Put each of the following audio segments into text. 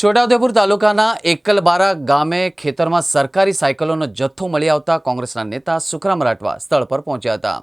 છોટાઉદેપુર તાલુકાના એકલબારા ગામે ખેતરમાં સરકારી સાયકલોનો જથ્થો મળી આવતા કોંગ્રેસના નેતા સુખરામ રાઠવા સ્થળ પર પહોંચ્યા હતા.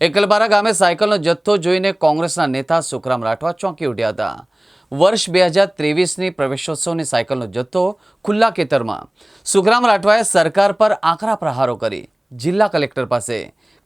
એકલબારા ગામે સાયકલનો જથ્થો જોઈને કોંગ્રેસના નેતા સુખરામ રાઠવા ચોંકી ઉઠ્યા હતા. વર્ષ બે હજાર ત્રેવીસની પ્રવેશોત્સવની સાયકલનો જથ્થો ખુલ્લા ખેતરમાં. સુખરામ રાઠવાએ સરકાર પર આકરા પ્રહારો કરી. જિલ્લા કલેક્ટર પાસે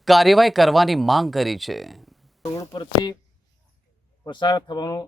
કાર્યવાહી કરવાની માંગ કરી છે. રોડ પરથી પસાર થવાનું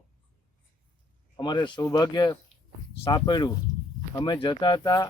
અમારે સૌભાગ્ય સાંપડ્યું. અમે જતા હતા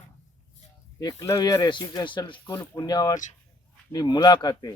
એકલવ્ય રેસિડેન્શિયલ સ્કૂલ પુણ્યાવાટની મુલાકાતે.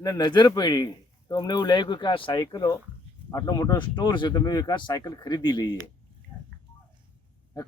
એટલે નજર પડી તો અમને એવું લાગ્યું કે આ સાયકલો આટલો મોટો સ્ટોર છે, તો મેં એક આ સાયકલ ખરીદી લઈએ.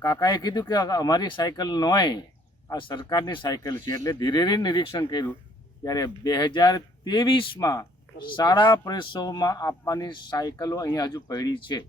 કાકાએ કીધું કે અમારી સાયકલ નોય, આ સરકારની સાયકલ છે. એટલે ધીરે ધીરે નિરીક્ષણ કર્યું. ત્યારે બે હજાર ત્રેવીસમાં શાળા પ્રવેશોમાં આપવાની સાયકલો અહીંયા હજુ પડી છે.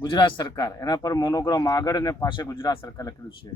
ગુજરાત સરકાર, એના પર મોનોગ્રામ આગળ અને પાસે ગુજરાત સરકાર લખેલું છે.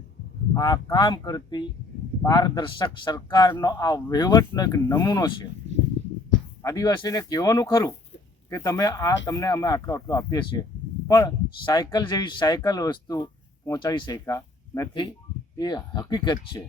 આ કામ કરતી પારદર્શક સરકારનો આ વહીવટનો એક નમૂનો છે. આદિવાસીને કહેવાનું ખરું કે તમે આ, તમને અમે આટલો આટલો આપીએ છીએ, પણ સાયકલ જેવી સાયકલ વસ્તુ પહોંચાડી શક્યા નથી. એ હકીકત છે.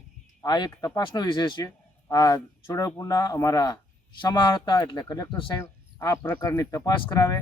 આ એક તપાસનો વિષય છે. આ છોટાઉદેપુરના અમારા સમા હતા એટલે કલેક્ટર સાહેબ આ પ્રકારની તપાસ કરાવે.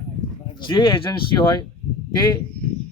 જે એજન્સી હોય તે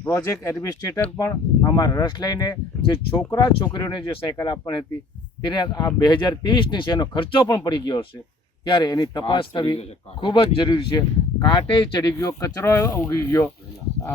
પ્રોજેક્ટ એડમિનિસ્ટ્રેટર પણ આમાં રસ લઈને જે છોકરા છોકરીઓને જે સાયકલ આપવાની હતી તેને આ બે હજાર ત્રેવીસની છે એનો ખર્ચો પણ પડી ગયો હશે. ત્યારે એની તપાસ કરવી ખૂબ જ જરૂરી છે. કાંટે ચડી ગયો કચરો ઉગી ગયો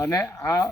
અને આ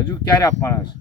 હજુ ક્યારે આપવાના છે?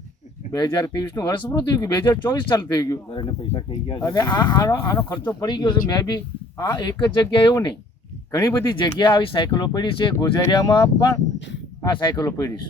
બે હજાર ત્રેવીસનું વર્ષ પૂરું થયું ગયું બે હજાર ચોવીસ ચાલુ થઈ ગયું? અને આ આનો આનો ખર્ચો પડી ગયો છે. મેં બી આ એક જ જગ્યાએ એવું નહીં. ઘણી બધી જગ્યા આવી સાયકલો પડી છે. ગોજારિયામાં પણ આ સાયકલો પહેરીશ.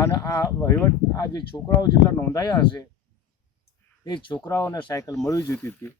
અને આ વહીવટ આ જે છોકરાઓ જેટલા નોંધાયા હશે એ છોકરાઓને સાયકલ મળવી જોઈતી હતી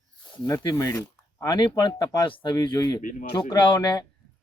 નથી મળી. આની પણ તપાસ થવી જોઈએ. છોકરાઓને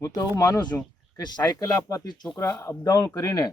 હું તો એવું માનું છું કે સાયકલ આપવાથી છોકરા અપડાઉન કરીને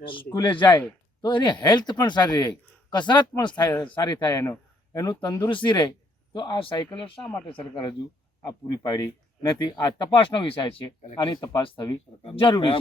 સ્કૂલે જાય તો એની હેલ્થ પણ સારી રહે કસરત પણ સારી થાય એનો. એનું તંદુરસ્તી રહે તો આ સાયકલો શા માટે સરકાર હજુ આ પૂરી પાડી? નથી. આ તપાસનો વિષય છે આની તપાસ થવી જરૂરી છે?